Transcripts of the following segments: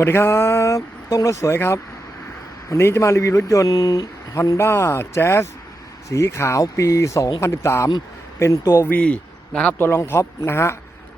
วัสดีครับต้องรถสวยครับ วันนี้จะมารีวิวรถยนต์ Honda Jazz สีขาวปี 2013 เป็นตัว V นะครับ ตัวรองท็อปนะฮะ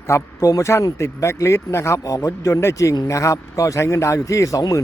กับโปรโมชั่นติดแบ็กลิสนะครับ ออกรถยนต์ได้จริงนะครับ ก็ใช้เงินดาวอยู่ที่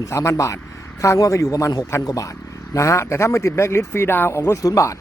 23,000 บาท ค่างวดก็อยู่ประมาณ 6,000 กว่าบาทนะฮะ แต่ถ้าไม่ติดแบ็กลิสฟรีดาวออกรถ 0 บาท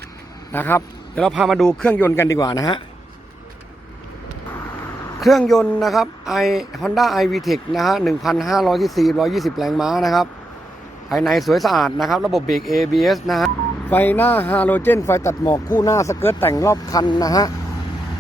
นะครับ เดี๋ยวเราพามาดูเครื่องยนต์กันดีกว่านะฮะ เครื่องยนต์นะครับ i Honda i VTEC นะฮะ1,500ที่420 แรงม้านะครับภายในสวยสะอาดนะครับ ระบบเบรก ABS นะฮะไฟหน้าฮาโลเจน ไฟตัดหมอกคู่หน้าสเกิร์ตแต่งรอบคันนะฮะ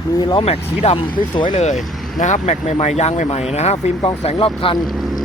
มีล้อแม็กสีดำสวยเลยนะครับแม็กใหม่ๆยางใหม่ๆนะฮะฟิล์มกองแสงรอบคัน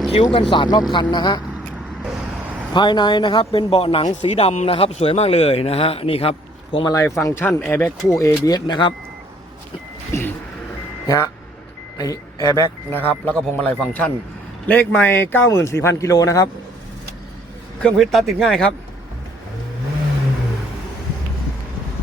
คิ้วกันสาดรอบคันนะฮะภายในนะครับเป็นเบาะหนังสีดำนะครับ สวยมากเลยนะฮะนี่ครับพวงมาลัยฟังก์ชัน Airbag คู่ ABS นะครับนะฮะ ไอแอร์แบ็กนะครับ แล้วก็พวงมาลัยฟังก์ชัน เลขไม่94,000 กิโลนะครับ เครื่องพิษตัดติดง่ายครับ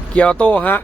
เกียร์ออโต้ฮะ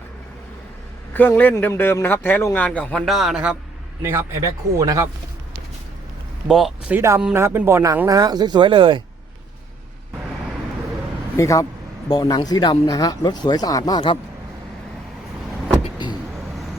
เครื่องเล่นเดิมๆนะครับ แท้โรงงานกับ Honda นะครับ นี่ครับแอร์แบ็กคู่นะครับ เบาะสีดำนะครับ เป็นเบาะหนังนะฮะ สวยๆเลย นี่ครับ เบาะหนังสีดำนะฮะ รถสวยสะอาดมากครับ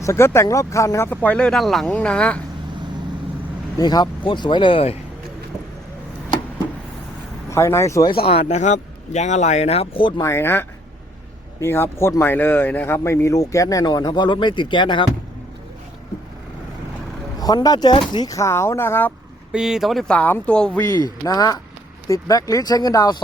สเกิร์ตแต่งรอบคันนะครับ สปอยเลอร์ด้านหลังนะฮะ นี่ครับโคตรสวยเลย ภายในสวยสะอาดนะครับ ยางอะไหล่นะครับ โคตรใหม่นะฮะ นี่ครับโคตรใหม่เลยนะครับ ไม่มีรูแก๊สแน่นอนครับเพราะรถไม่ติดแก๊สนะครับ Honda Jazz สีขาวนะครับ ปี2013 ตัว V นะฮะ ติดแบ็กลิสใช้เงินดาวน์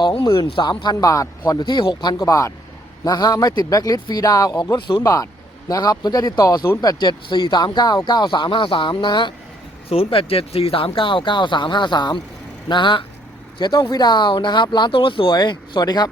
23,000 บาท ผ่อนอยู่ที่ 6,000 กว่าบาทนะฮะ ไม่ติดแบ็กลิสฟรีดาวออกรถ 0 บาท นะครับสนใจติดต่อ 0874399353 นะฮะ 0874399353 นะฮะ เสียต้องฟีดาวน์นะครับ ร้านต้นรถสวย สวัสดีครับ